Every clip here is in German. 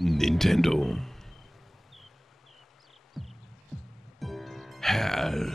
Nintendo. Hell.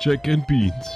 Jack and Beans.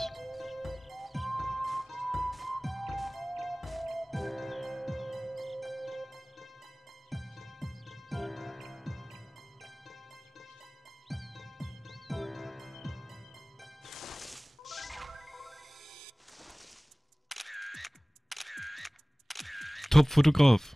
Top-Fotograf.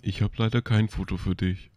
Ich habe leider kein Foto für dich.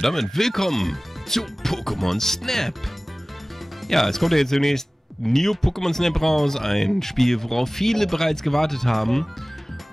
Und damit willkommen zu Pokémon Snap. Ja, es kommt ja jetzt demnächst New Pokémon Snap raus, ein Spiel, worauf viele bereits gewartet haben.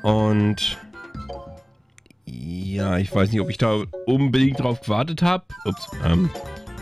Und ja, ich weiß nicht, ob ich da unbedingt drauf gewartet habe. Ups, ähm,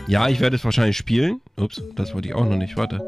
ja, ich werde es wahrscheinlich spielen. Ups, das wollte ich auch noch nicht, warte.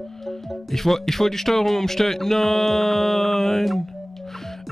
Ich, wollte ich wollte die Steuerung umstellen. Nein!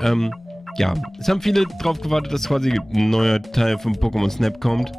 Ähm, ja, es haben viele drauf gewartet, dass quasi ein neuer Teil von Pokémon Snap kommt.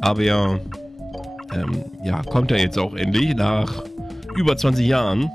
Aber ja, ähm, ja, kommt er jetzt auch endlich nach über 20 Jahren.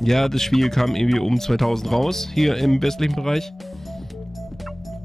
Ja, das Spiel kam irgendwie um 2000 raus, hier im westlichen Bereich.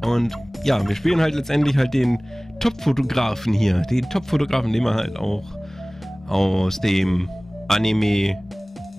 Und ja, wir spielen halt letztendlich halt den Top-Fotografen hier. Den Top-Fotografen, den man halt auch aus dem Anime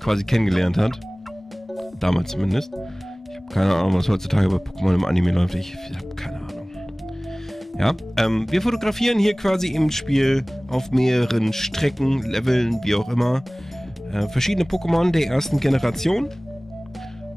quasi kennengelernt hat. Damals zumindest. Ich habe keine Ahnung, was heutzutage bei Pokémon im Anime läuft. Ich habe keine Ahnung. Ja, ähm, wir fotografieren hier quasi im Spiel auf mehreren Strecken, Leveln, wie auch immer, äh, verschiedene Pokémon der ersten Generation.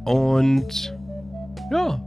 Und ja,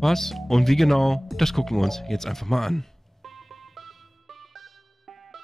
was und wie genau, das gucken wir uns jetzt einfach mal an.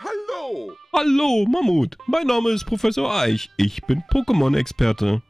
Hallo! Hallo, Mammut. Mein Name ist Professor Eich. Ich bin Pokémon-Experte.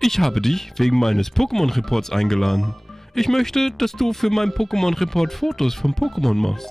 Ich habe dich wegen meines Pokémon-Reports eingeladen. Ich möchte, dass du für meinen Pokémon-Report Fotos von Pokémon machst.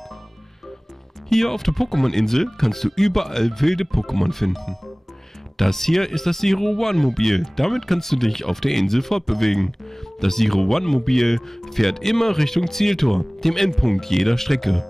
Hier auf der Pokémon-Insel kannst du überall wilde Pokémon finden. Das hier ist das Zero One Mobil. Damit kannst du dich auf der Insel fortbewegen. Das Zero One Mobil fährt immer Richtung Zieltor, dem Endpunkt jeder Strecke.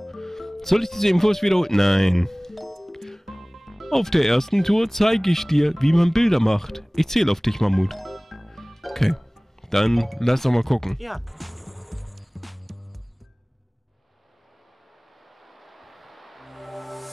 Soll ich diese Infos wiederholen? Nein. Auf der ersten Tour zeige ich dir, wie man Bilder macht. Ich zähle auf dich, Mammut. Okay, dann lass doch mal gucken. Ja.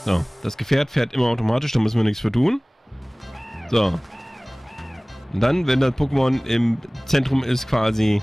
So, das Gefährt fährt immer automatisch, da müssen wir nichts für tun. So. Und dann, wenn das Pokémon im Zentrum ist, quasi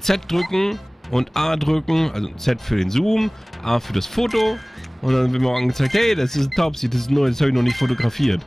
Z drücken und A drücken, also Z für den Zoom, A für das Foto. Und dann wird mir auch angezeigt, hey, das ist ein Taubsi, das ist neu, das habe ich noch nicht fotografiert.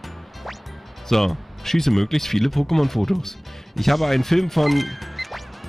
So, schieße möglichst viele Pokémon-Fotos. Ich habe einen Film von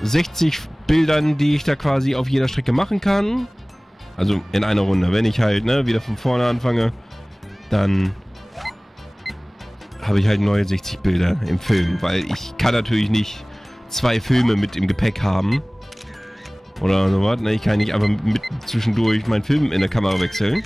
60 Bildern, die ich da quasi auf jeder Strecke machen kann. Also in einer Runde. Wenn ich halt ne, wieder von vorne anfange, dann habe ich halt neue 60 Bilder im Film, weil ich kann natürlich nicht zwei Filme mit im Gepäck haben. Oder sowas. Ne? Ich kann nicht einfach mit zwischendurch meinen Film in der Kamera wechseln.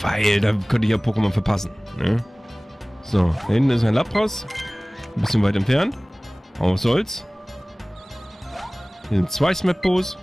Weil da könnte ich ja Pokémon verpassen. Ne? So, da hinten ist ein Lapras. Ein bisschen weit entfernt. Aber was soll's. Hier sind zwei Smetbos.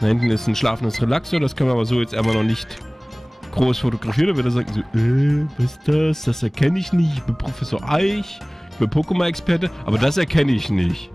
Da hinten ist ein schlafendes Relaxo. Das können wir aber so jetzt einfach noch nicht groß fotografieren. Da wird er sagen so, äh, was ist das? Das erkenne ich nicht. Ich bin Professor Eich. Ich bin Pokémon-Experte. Aber das erkenne ich nicht.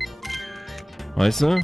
Weißt du?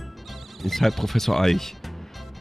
Ist halt Professor Eich.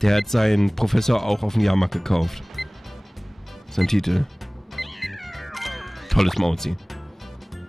Der hat seinen Professor auch auf dem Jahrmarkt gekauft. Sein Titel. Tolles Mauzi.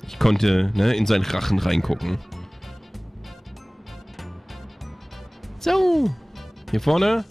Ich konnte ne, in seinen Rachen reingucken. So. Hier vorne.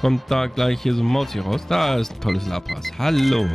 Kommt da gleich hier so ein Mauzi raus. Da ist ein tolles Lapras. Hallo.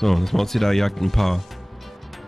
So, das Mauzi da jagt ein paar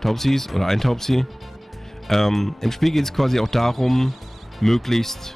Taubsis oder ein Taubsi. Ähm, Im Spiel geht es quasi auch darum, möglichst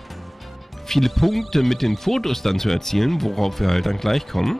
viele Punkte mit den Fotos dann zu erzielen, worauf wir halt dann gleich kommen.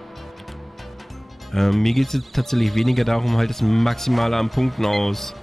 Ähm, mir geht es tatsächlich weniger darum, halt das Maximale an Punkten aus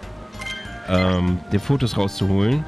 ähm, den Fotos rauszuholen.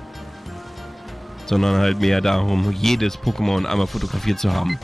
Sondern halt mehr darum, jedes Pokémon einmal fotografiert zu haben.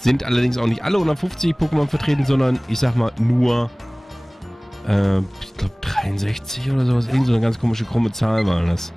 Sind allerdings auch nicht alle 150 Pokémon vertreten, sondern ich sag mal nur, äh, ich glaube 63 oder sowas. Irgend so eine ganz komische krumme Zahl war das.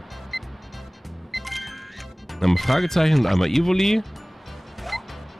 Einmal Fragezeichen und einmal Evoli.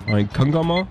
Ein Kangama.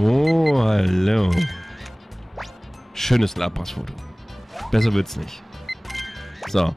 Oh, hallo. Schönes Labras-Foto. Besser wird's nicht. So.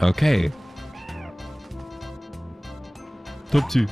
Okay. Topsy.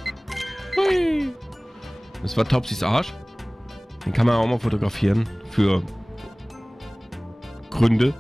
Hui. Das war Topsys Arsch. Den kann man auch mal fotografieren. Für Gründe.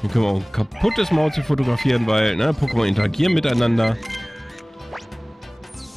Hier können wir auch ein kaputtes Mauzi fotografieren, weil ne, Pokémon interagieren miteinander.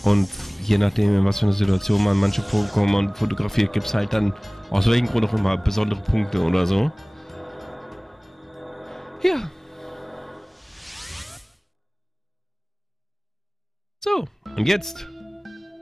Und je nachdem, in was für eine Situation man manche Pokémon fotografiert, gibt es halt dann aus welchem Grund auch immer besondere Punkte oder so. Ja. So, und jetzt,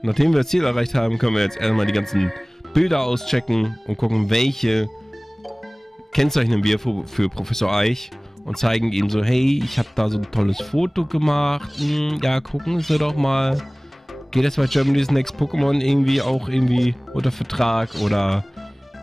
nachdem wir das Ziel erreicht haben, können wir jetzt erstmal die ganzen Bilder auschecken und gucken, welche kennzeichnen wir für, für Professor Eich und zeigen ihm so, hey, ich habe da so ein tolles Foto gemacht. Hm, ja, gucken Sie doch mal. Geht das bei Germany's Next Pokémon irgendwie auch irgendwie unter Vertrag oder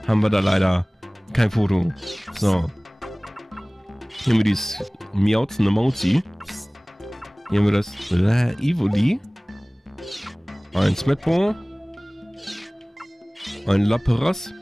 haben wir da leider kein Foto? So. Hier haben wir dieses Miauzen Mozi. Hier haben wir das äh, Evoli. Ein Smetbo. Ein Lapras.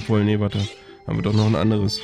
Obwohl, nee, warte. Haben wir doch noch ein anderes.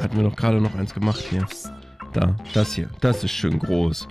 Hatten wir doch gerade noch eins gemacht hier. Da, das hier. Das ist schön groß.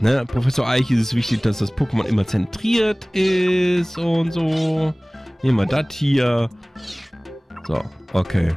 Ne, Professor Eich ist es wichtig, dass das Pokémon immer zentriert ist und so. Nehmen wir das hier. So, okay.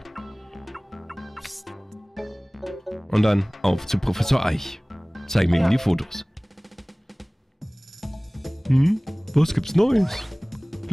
Und dann auf zu Professor Eich. Zeigen wir ihm die Fotos. Hm, was gibt's Neues?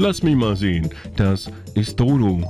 Lass mich mal sehen. Das ist Dodo.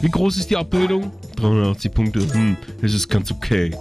Wie groß ist die Abbildung? 380 Punkte. Hm, es ist ganz okay.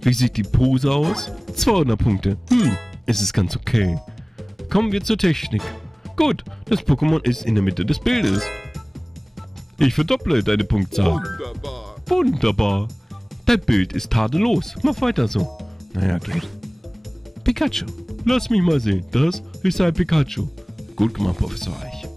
Wie sieht die Pose aus? 200 Punkte. Hm, es ist ganz okay. Kommen wir zur Technik. Gut, das Pokémon ist in der Mitte des Bildes. Ich verdopple deine Punktzahl. Wunderbar. Wunderbar. Dein Bild ist tadellos. Mach weiter so. Naja, geht. Pikachu. Lass mich mal sehen. Das ist ein Pikachu. Gut gemacht, Professor Eich.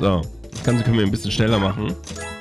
So, das Ganze können wir ein bisschen schneller machen.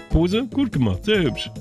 Pose, gut gemacht, sehr hübsch.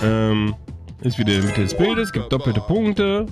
Ähm, ist wieder in der Mitte des Bildes, gibt doppelte Punkte.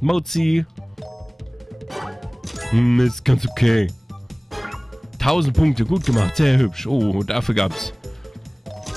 Mozi. Hm, ist ganz okay. 1000 Punkte, gut gemacht, sehr hübsch. Oh, dafür gab's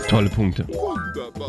tolle Punkte.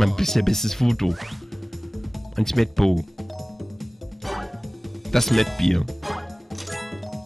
Mein bisher bestes Foto. Ein Smetbo. Das Metbier.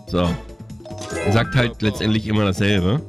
So. Er sagt halt letztendlich immer dasselbe.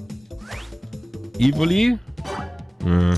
Evoli. Ja.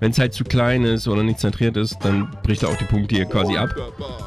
Wenn es halt zu klein ist oder nicht zentriert ist, dann bricht er auch die Punkte hier quasi ab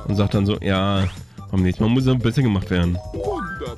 und sagt dann so, ja, beim nächsten Mal muss er besser gemacht werden.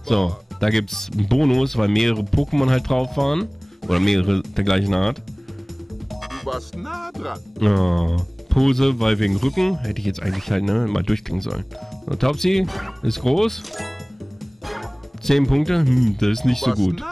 So, da gibt es einen Bonus, weil mehrere Pokémon halt drauf waren. Oder mehrere der gleichen Art. Du Pose, weil wegen Rücken. Hätte ich jetzt eigentlich halt ne, mal durchklingen sollen. So, Topsy ist groß. 10 Punkte. Hm, das ist nicht so gut.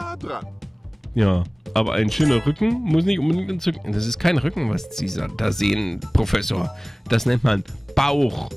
Ja, aber ein schöner Rücken muss nicht unbedingt entzücken. Das ist kein Rücken, was Sie da sehen, Professor. Das nennt man Bauch.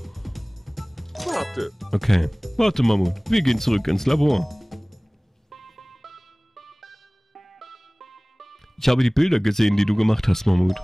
Warte. Okay. Warte, Mammut. Wir gehen zurück ins Labor. Ich habe die Bilder gesehen, die du gemacht hast, Mammut.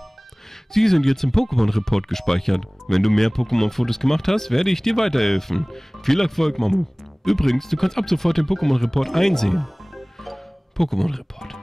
Sie sind jetzt im Pokémon-Report gespeichert. Wenn du mehr Pokémon-Fotos gemacht hast, werde ich dir weiterhelfen. Viel Erfolg, Mammut. Übrigens, du kannst ab sofort den Pokémon-Report einsehen. Pokémon-Report.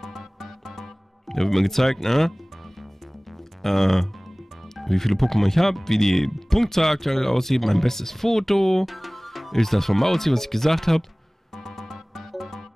Da wird mir gezeigt, ne? Äh, wie viele Pokémon ich habe, wie die Punktzahl aktuell aussieht, mein bestes Foto. Ist das von Mauzi, was ich gesagt habe.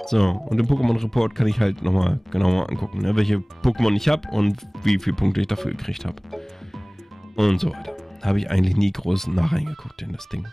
So, und im Pokémon-Report kann ich halt nochmal genauer angucken, ne, welche Pokémon ich habe und wie viele Punkte ich dafür gekriegt habe. Und so weiter. Habe ich eigentlich nie groß nachreingeguckt in das Ding.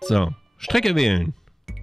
So, Strecke wählen.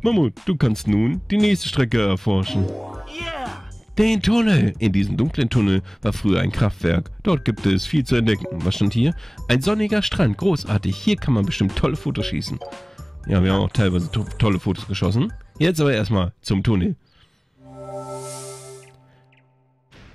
Mammut, du kannst nun die nächste Strecke erforschen. Den Tunnel. In diesem dunklen Tunnel war früher ein Kraftwerk. Dort gibt es viel zu entdecken. Was stand hier? Ein sonniger Strand. Großartig. Hier kann man bestimmt tolle Fotos schießen. Ja, wir haben auch teilweise to tolle Fotos geschossen. Jetzt aber erstmal zum Tunnel.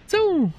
So.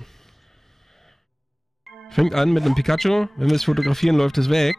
Fängt an mit einem Pikachu. Wenn wir es fotografieren, läuft es weg.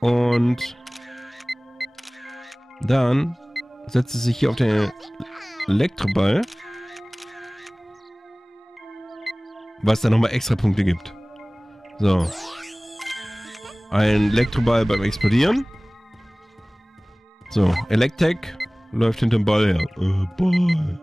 Und dann setzt es sich hier auf den Elektroball. Was dann nochmal extra Punkte gibt. So. Ein Elektroball beim Explodieren. So, Electek läuft hinter dem Ball her. Äh, Ball.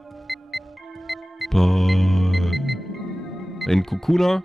Ball. Ein Kukuna.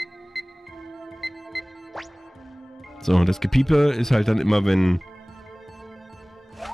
So, das Gepiepe ist halt dann immer, wenn...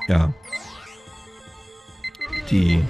Ja. Die...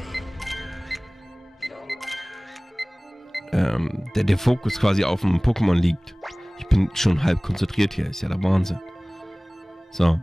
Ähm, der, der Fokus quasi auf dem Pokémon liegt. Ich bin schon halb konzentriert hier. Ist ja der Wahnsinn. So.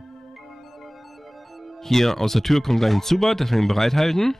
Hier aus der Tür kommt gleich ein Zubat, deswegen bereithalten.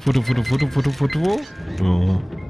Foto, Foto, Foto, Foto, Foto. Ja.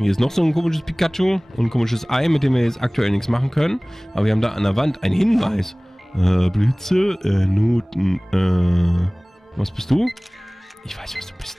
Hier ist noch so ein komisches Pikachu und ein komisches Ei, mit dem wir jetzt aktuell nichts machen können. Aber wir haben da an der Wand einen Hinweis. Äh, Blitze, äh, Noten, äh... Was bist du? Ich weiß, was du bist.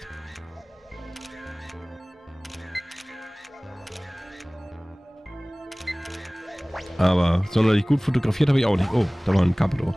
Aber sonderlich gut fotografiert habe ich auch nicht. Oh, da war ein Capodor.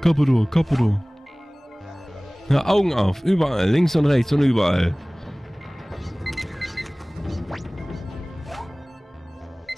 Capodor, Capodor. Ja, Augen auf. Überall. Links und rechts und überall.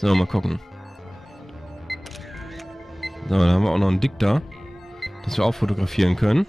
So, mal gucken. So, da haben wir auch noch einen Dick da. Dass wir auch fotografieren können.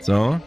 So.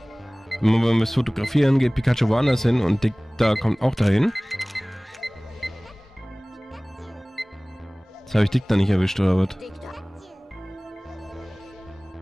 Wenn wir es fotografieren, geht Pikachu woanders hin und Dick da kommt auch dahin. Jetzt habe ich Dick da nicht erwischt, oder was?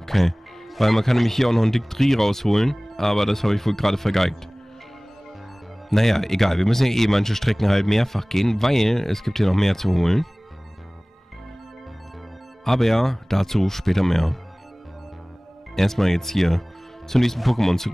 Okay. Weil man kann nämlich hier auch noch einen Dick 3 rausholen, aber das habe ich wohl gerade vergeigt. Naja, egal. Wir müssen ja eh manche Strecken halt mehrfach gehen, weil es gibt hier noch mehr zu holen. Aber ja, dazu später mehr. Erstmal jetzt hier zum nächsten Pokémon zu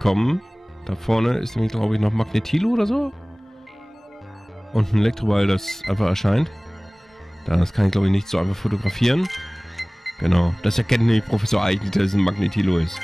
kommen. Da vorne ist nämlich, glaube ich, noch Magnetilo oder so. Und ein Elektroball, das einfach erscheint. Das kann ich glaube ich nicht so einfach fotografieren. Genau. Das erkennt nämlich Professor Eichel, dass es ein Magnetilo ist.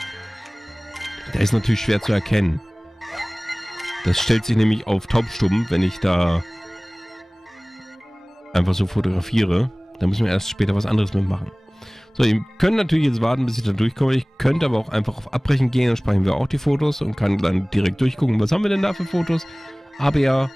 Der ist natürlich schwer zu erkennen. Das stellt sich nämlich auf taubstumm, wenn ich da einfach so fotografiere. Da müssen wir erst später was anderes mitmachen. So, ihr könnt natürlich jetzt warten, bis ich da durchkomme. Ich könnte aber auch einfach auf Abbrechen gehen, dann sprechen wir auch die Fotos und kann dann direkt durchgucken, was haben wir denn da für Fotos. Aber ja,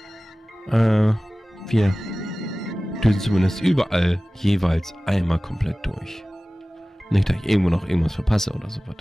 äh, wir düsen zumindest überall jeweils einmal komplett durch. Nicht, dass ich irgendwo noch irgendwas verpasse oder sowas.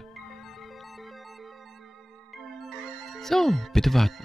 So, bitte warten.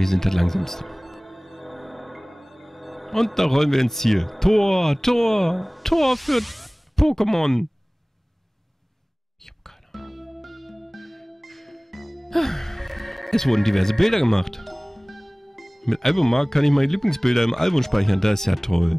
Wir sind der Langsamste. Und da rollen wir ins Ziel. Tor, Tor, Tor für Pokémon. Ich habe keine Ahnung. Es wurden diverse Bilder gemacht. Mit Albummarkt kann ich meine Lieblingsbilder im Album speichern. Das ist ja toll.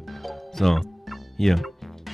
So, hier.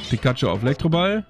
Pikachu auf Elektroball.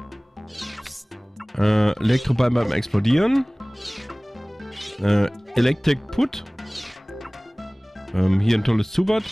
Äh, Elektroball beim Explodieren. Äh, Electric Put. Ähm, hier ein tolles Zubat.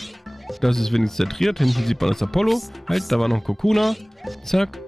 Das ist wenigstens zentriert. Hinten sieht man das Apollo. Halt, da war noch ein Kokuna. Zack.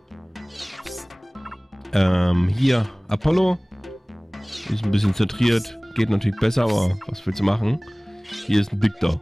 Ähm, hier Apollo. Ist ein bisschen zentriert. Geht natürlich besser, aber was willst du machen? Hier ist ein Big Da.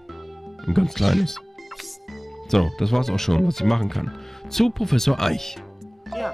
Ein ganz kleines. So, das war's auch schon, was ich machen kann. Zu Professor Eich. Ja.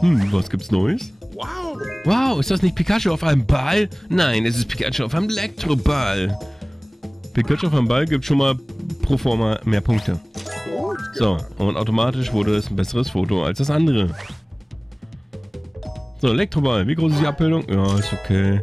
Hm, was gibt's Neues? Wow. Ist das nicht Pikachu auf einem Ball? Nein, es ist Pikachu auf einem Elektroball. Pikachu auf einem Ball gibt schon mal pro forma mehr Punkte. So, und automatisch wurde es ein besseres Foto als das andere. So, Elektroball. Wie groß ist die Abbildung? Ja, ist okay.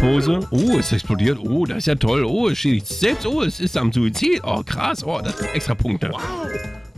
Pose. Oh, es explodiert. Oh, das ist ja toll. Oh, es steht selbst. Oh, es ist am Suizid. Oh, krass. Oh, das sind extra Punkte.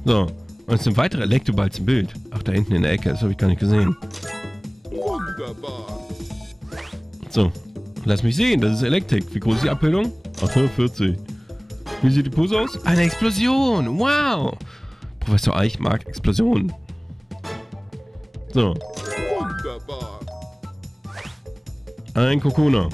So. Und es sind weitere Elektroballs im Bild. Ach, da hinten in der Ecke. Das habe ich gar nicht gesehen. Wunderbar. So. Lass mich sehen. Das ist Elektrik. Wie groß ist die Abbildung? Ach, 40. Wie sieht die Pose aus? Eine Explosion. Wow. Professor Eich mag Explosionen. So. Ein Kokuna.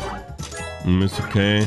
Hm, ist okay.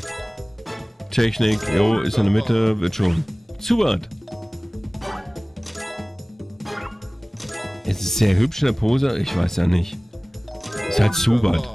Technik, jo, ist in der Mitte, wird schon. Zubat. Es ist sehr hübsch in der Pose, ich weiß ja nicht. Halt Zubat.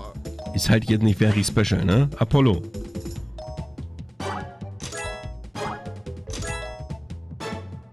Ist halt jetzt nicht very special, ne? Apollo.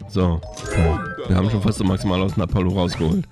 So. Ja. Wir haben schon fast so maximal aus dem Apollo rausgeholt.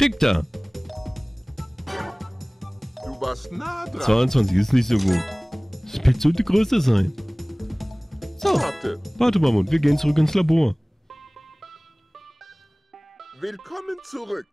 Dicta. Du warst nah dran. 22 ist nicht so gut. Das Pet sollte größer sein. So, Warte. warte Mammut, wir gehen zurück ins Labor. Willkommen zurück.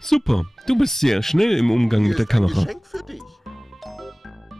Super, du bist sehr schnell im Umgang Hier mit der Kamera. Geschenk für dich.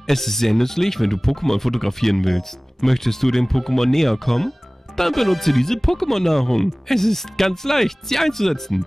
Es ist sehr nützlich, wenn du Pokémon fotografieren willst. Möchtest du den Pokémon näher kommen? Dann benutze diese Pokémon-Nahrung. Es ist ganz leicht, sie einzusetzen.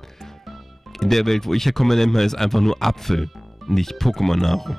In der Welt, wo ich herkomme, nennt man es einfach nur Apfel, nicht Pokémon-Nahrung.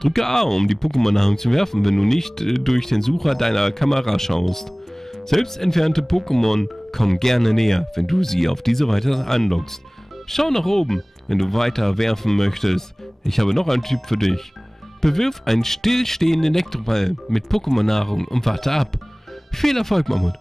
Drücke A, um die Pokémon-Nahrung zu werfen, wenn du nicht äh, durch den Sucher deiner Kamera schaust. Selbst entfernte Pokémon kommen gerne näher, wenn du sie auf diese Weise anlockst. Schau nach oben, wenn du weiter werfen möchtest. Ich habe noch einen Typ für dich. Bewirf einen stillstehenden Elektroball mit Pokémon-Nahrung und warte ab. Viel Erfolg, Mammut.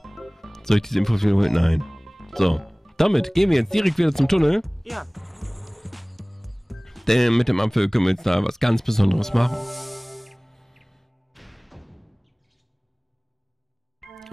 Soll ich diese Info wiederholen? Nein. So, damit gehen wir jetzt direkt wieder zum Tunnel. Ja. Denn mit dem Apfel können wir jetzt da was ganz Besonderes machen.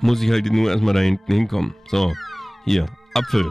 Muss ich halt nur erstmal da hinten hinkommen. So, hier, Apfel.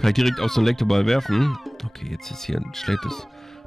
Kann ich direkt aus dem Elektroball werfen. Okay, jetzt ist hier ein schlechtes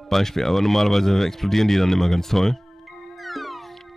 Beispiel, aber normalerweise explodieren die dann immer ganz toll.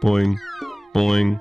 Boing, boing.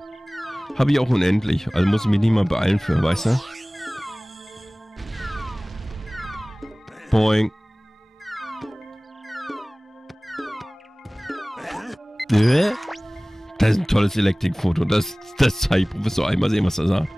Habe ich auch unendlich, also muss ich mich nicht mal beeilen für, weißt du? Boing. Das ist ein tolles Elektrikfoto. Das, das zeige ich Professor einmal sehen, was er sagt.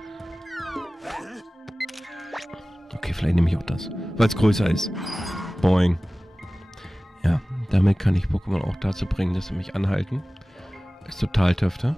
Okay, vielleicht nehme ich auch das. Weil es größer ist. Boing. Ja, damit kann ich Pokémon auch dazu bringen, dass sie mich anhalten. Ist total töfte.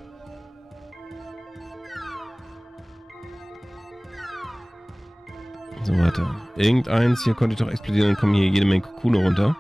So, warte. Irgendeins hier konnte ich doch explodieren, dann kommen hier jede Menge Kokune runter.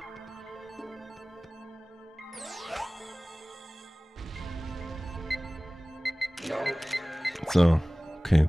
So, okay.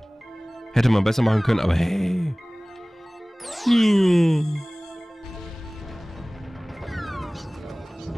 Hätte man besser machen können, aber hey.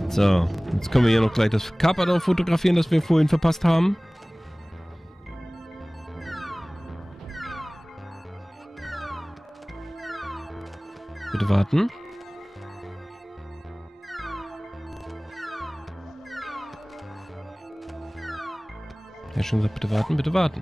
So, jetzt können wir hier noch gleich das Carpador fotografieren, das wir vorhin verpasst haben. Bitte warten. Ja, schon gesagt, bitte warten, bitte warten.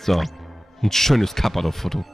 So. Ein schönes Carpador-Foto.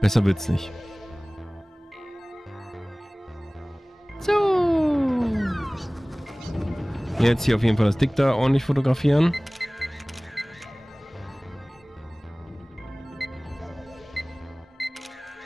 Besser wird's nicht. So. Jetzt hier auf jeden Fall das Dick da ordentlich fotografieren.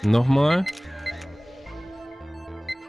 Nochmal.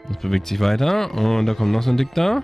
Das bewegt sich weiter. Und da kommt noch so ein Dick da.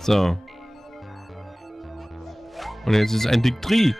So. Und jetzt ist ein Dick 3.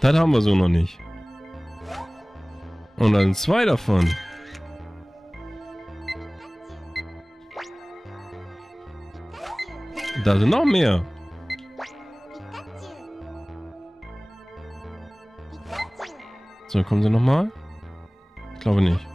Das haben wir so noch nicht. Und dann zwei davon. Da sind noch mehr. So, kommen sie nochmal? Ich glaube nicht.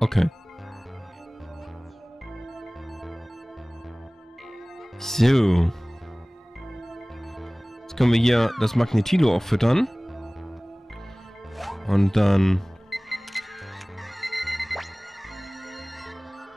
Okay. So. Können wir hier das Magnetilo auch füttern. Und dann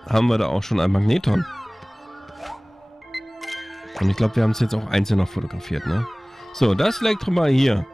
haben wir da auch schon ein Magneton. Und ich glaube, wir haben es jetzt auch einzeln noch fotografiert, ne? So, das Elektroball hier.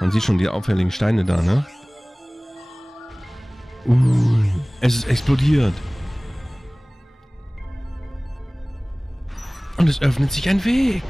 Man sieht schon die auffälligen Steine da, ne? Uh, es ist explodiert. Und es öffnet sich ein Weg.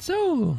So.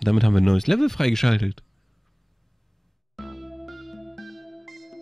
Damit haben wir ein neues Level freigeschaltet.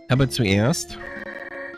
Aber zuerst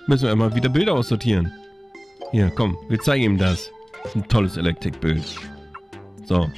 müssen wir mal wieder Bilder aussortieren. Hier, komm, wir zeigen ihm das. das ist ein tolles Elektrik-Bild. So.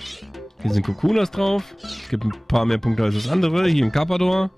Hier sind Kokunas drauf. Es gibt ein paar mehr Punkte als das andere. Hier im Carpador.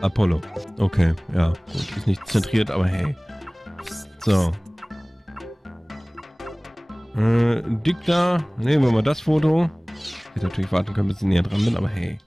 Apollo. Okay, ja. Gut, ist nicht zentriert, aber hey. So. Äh, Dicta. Nehmen wir mal das Foto. Ich hätte natürlich warten können, bis ich näher dran bin, aber hey.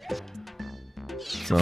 So.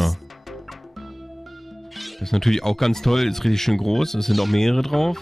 Das ist natürlich auch ganz toll. Ist richtig schön groß. Es sind auch mehrere drauf.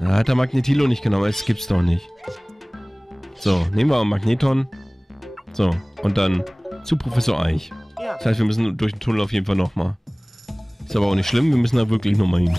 Da hat der Magnetilo nicht genommen. Das gibt's doch nicht. So, nehmen wir mal Magneton. So, und dann zu Professor Eich. Ja. Das heißt, wir müssen durch den Tunnel auf jeden Fall nochmal. Ist aber auch nicht schlimm. Wir müssen da wirklich nochmal hin.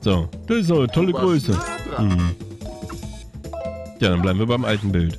So, das ist eine tolle Größe. Mhm. Ja, dann bleiben wir beim alten Bild.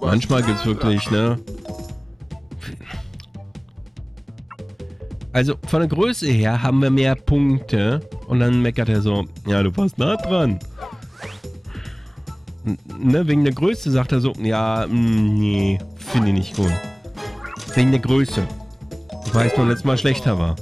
Manchmal gibt's dran. wirklich, ne? Also von der Größe her haben wir mehr Punkte und dann meckert er so, ja, du warst nah dran. Ne, wegen der Größe sagt er so, ja, mm, nee, finde ich nicht gut. Wegen der Größe. Wobei es beim letzten Mal schlechter war.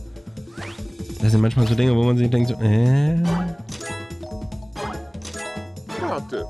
Das sind manchmal so Dinge, wo man sich denkt so, äh, Warte.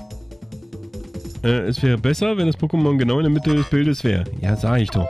Äh, es wäre besser, wenn das Pokémon genau in der Mitte des Bildes wäre. Ja, sag ich doch.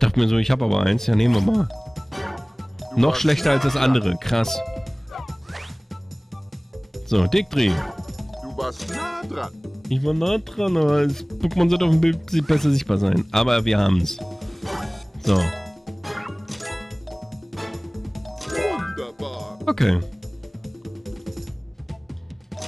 Dachte mir so, ich habe aber eins. Ja, nehmen wir mal. Du Noch schlechter als das andere. Krass. So, Dickdreh. Du warst nah dran. Ich war nah dran, aber das Pokémon sollte auf dem Bild besser sichtbar sein. Aber wir haben's. So, Wunderbar. okay.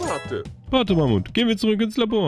Warte. Warte, Mammut. Gehen wir zurück ins Labor.